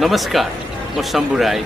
नमस्कार म शम्भु राई।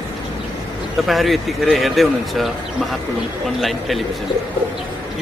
तपाईँहरू यतिखेर हेर्दै हुनुहुन्छ महाकुलुङ अनलाइन टेलिभिजन।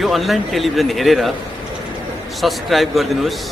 यो अनलाइन टेलिभिजन हेरेर सब्सक्राइब गरिदिनुहोस्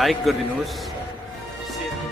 लाइक गरिदिनुहोस्।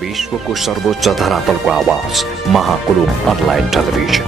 विश्वको सर्वोच्च धरातलको आवाज महाकुलुङ अनलाइन टेलिभिजन।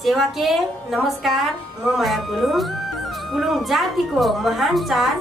सेवाके नमस्कार म माया कुलुङ कुलुङ जातिको महान चाड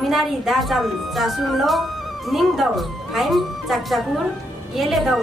मिनारी दाचाम चासुम्लो। निङदङ फाइम चाकचाकुर येलेदङ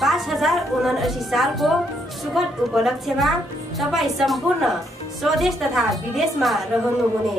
पाँच हजार उनासी सालको सुखद उपलक्ष्यमा तपाईँ सम्पूर्ण स्वदेश तथा विदेशमा रहनुहुने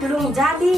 कुलुङ जाति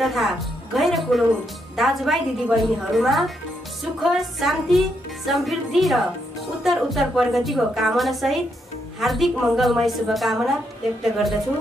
तथा गैर कुलुङ दाजुभाइ दिदीबहिनीहरूमा सुख शान्ति समृद्धि र उत्तर उत्तर प्रगतिको कामना सहित हार्दिक मङ्गलमय शुभकामना व्यक्त गर्दछु।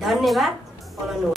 धन्यवाद। बोल्नुहोस्।